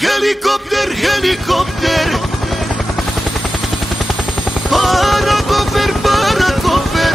Helikopter, helikopter. Para kofer, para kofer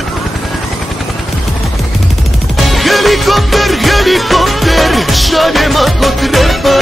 Helikopter, helikopter Šaljem ako treba.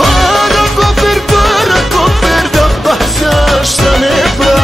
Para kofer, para kofer Da bacaš sa neba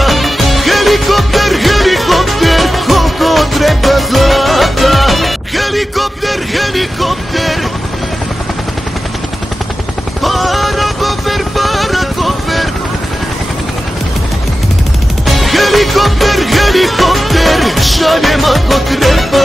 Helikopter, helikopter. Koliko treba zlata. Helikopter, helikopter Helikopter, helikopter, šaljema ko treba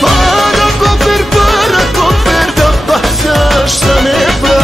Para koper, para koper, da bacaš sa neba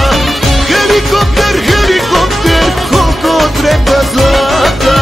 Helikopter, helikopter, koliko treba zlata.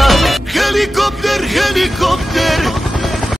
Helikopter, helikopter,